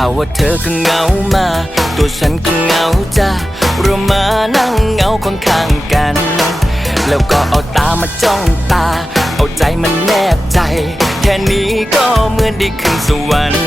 ข่าวว่าเธอก็เหงามา ตัวฉันก็เหงาจ้าเรามานั่งเหงาข้างข้างๆกัน แล้วก็เอาตามาจ้องตา เอาใจมันแนบใจ แค่นี้ก็เหมือนได้ขึ้นสวรรค์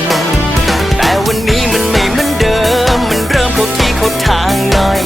แต่วันนี้มันไม่เหมือนเดิม มันเริ่มเข้าที่เข้าทางหน่อย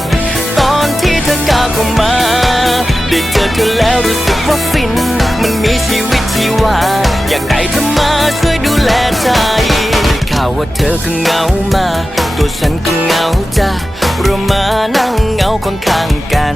ตอนที่เธอก้าวเข้ามา ได้เจอเธอแล้วรู้สึกว่าฟิน มันมีชีวิต วว่าเธอก็เหงามา ตัวฉันก็เหงาจ้าเรามานั่งเหงาข้างข้างๆกัน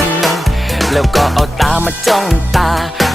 แล้วก็เอาตามาจ้องตา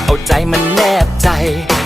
เอาใจมันแนบใจ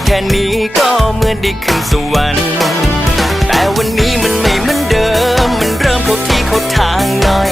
แค่นี้ก็เหมือนได้ขึ้นสวรรค์แต่วันนี้มันไม่เหมือนเดิม มันเริ่มเข้าที่เข้าทางหน่อย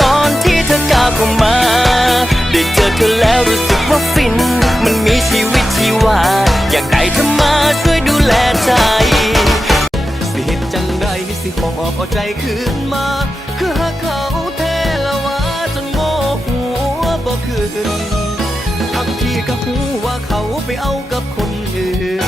ตอนที่เธอก้าวเข้ามา ได้เจอเธอแล้วรู้สึกว่าฟิน มันมีชีวิตชีวา อยากได้เธอมาช่วยดูแลใจ งใดสิหอกเอาใจคืนมา คือหากเขาเทละวาจนโง่หัวบ่คืนทั้งที่ก็หูว่าเขาไปเอากับคนอื่น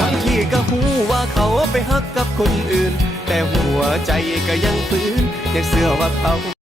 ทั้งที่ก็หูว่าเขาไปฮักกับคนอื่น แต่หัวใจก็ยังฟื้นยังเสื่อว่าเขา